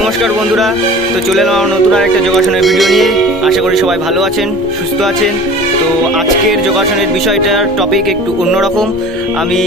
নমস্কার বন্ধুরা, তো চলে এলাম আমার নতুন আর একটা যোগাসনের ভিডিও নিয়ে। আশা করি সবাই ভালো আছেন, সুস্থ আছেন। তো আজকের যোগাসনের বিষয়টার টপিক একটু অন্যরকম। আমি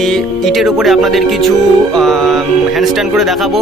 ইটের উপরে আপনাদের কিছু হ্যান্ডস্ট্যান্ড করে দেখাবো।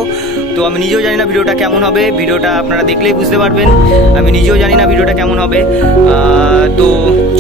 তো আমি নিজেও জানি না ভিডিওটা কেমন হবে, ভিডিওটা আপনারা দেখলেই বুঝতে পারবেন। আমি নিজেও জানি না ভিডিওটা কেমন হবে। তো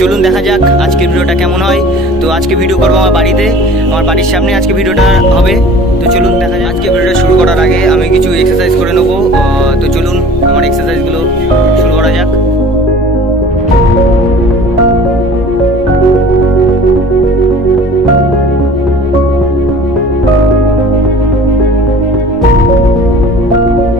চলুন দেখা যাক আজকের ভিডিওটা কেমন হয়। তো আজকে ভিডিও করব আমার বাড়িতে, আমার বাড়ির সামনে আজকে ভিডিওটা হবে। তো চলুন দেখা যাক। আজকে ভিডিওটা শুরু করার আগে আমি কিছু এক্সারসাইজ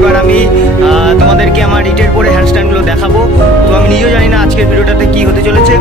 এবার আমি তোমাদেরকে আমার ইটের পরে হ্যান্ডস্ট্যান্ডগুলো দেখাবো। তো আমি নিজেও জানি না আজকের ভিডিওটাতে কি হতে চলেছে।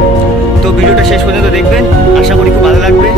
তো ভিডিওটা শেষ পর্যন্ত দেখবেন। আশা করি খুব ভালো লাগবে।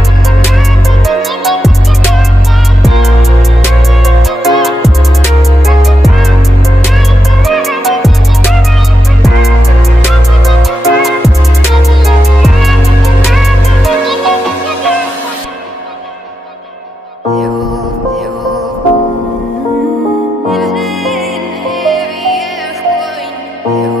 you.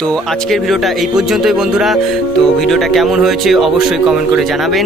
তো আজকের ভিডিওটা এই পর্যন্তই বন্ধুরা। তো ভিডিওটা কেমন হয়েছে অবশ্যই কমেন্ট করে জানাবেন।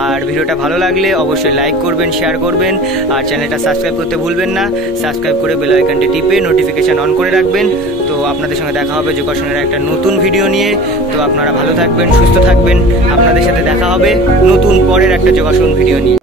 আর ভিডিওটা ভালো লাগলে অবশ্যই লাইক করবেন শেয়ার করবেন। আর চ্যানেলটা সাবস্ক্রাইব করতে ভুলবেন না। সাবস্ক্রাইব করে বেল আইকনটি টিপে নোটিফিকেশন অন করে রাখবেন। তো আপনাদের সঙ্গে দেখা হবে যোগাসনের একটা নতুন ভিডিও নিয়ে। তো আপনারা ভালো থাকবেন, সুস্থ থাকবেন। আপনাদের সাথে দেখা হবে নতুন পরের একটা যোগাসন ভিডিও নিয়ে।